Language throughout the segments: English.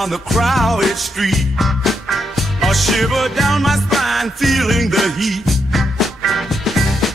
down the crowded street. A shiver down my spine, feeling the heat.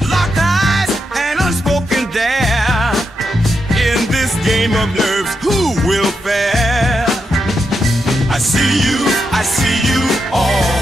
Locked eyes and unspoken dare. In this game of nerves, who will fare? I see you, I see you all.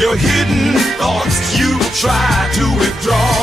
Your hidden thoughts you try to withdraw.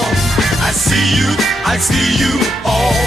I see you, I see you all.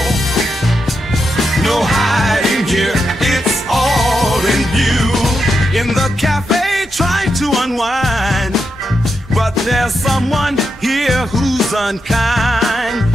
No hiding unwind. But there's someone here who's unkind.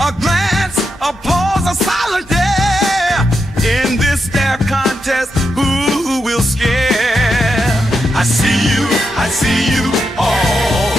A glance, a pause, a silent stare. In this stare contest, who will scare? I see you, I see you all.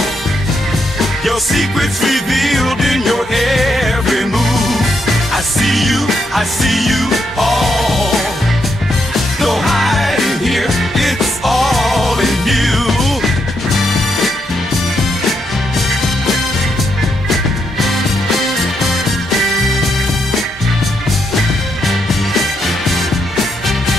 Your secrets revealed in your every move. I see you, I see you all.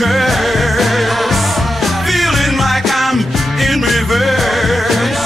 Curse. Feeling like I'm in reverse.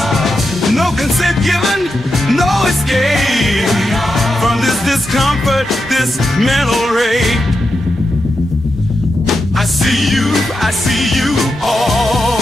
No consent given, no escape from this discomfort, this mental rape. I see you, I see you all.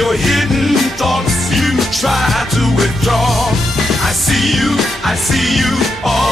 Your hidden thoughts you try to withdraw. I see you, I see you all.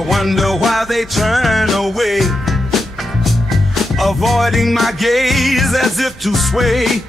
Wonder why they turn away, avoiding my gaze as if to sway.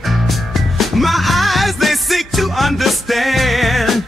My eyes they seek to understand,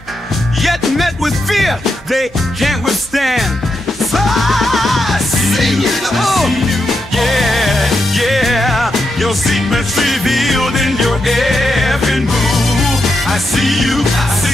yet met with fear they can't withstand. So I see you, oh, yeah, yeah. Your secrets revealed in your every move. I see you, I see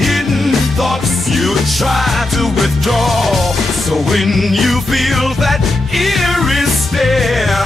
hidden thoughts you try to withdraw. So when you feel that eerie stare,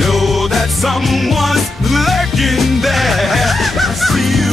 know that someone's lurking there. I see you,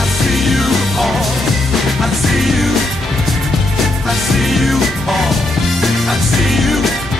I see you all. I see you, I see you all. I see you.